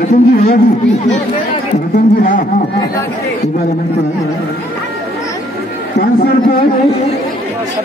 रतन जी भैया जी रतन जी वाह। एक बार अमेंट पर पाँच सौ रुपये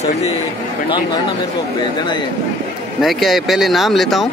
ये सभी काम करना मेरे को भेज देना ये। मैं क्या है पहले नाम लेता हूँ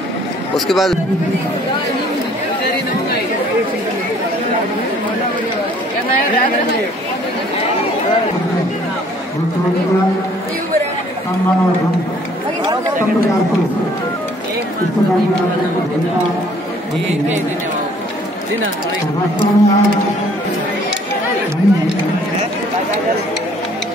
उसके बाद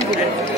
सबका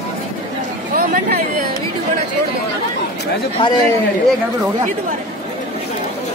कमेंट है वीडियो बड़ा छोड़ दो। अरे ये गड़बड़ हो गया।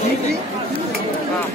ठीक जी। हाँ।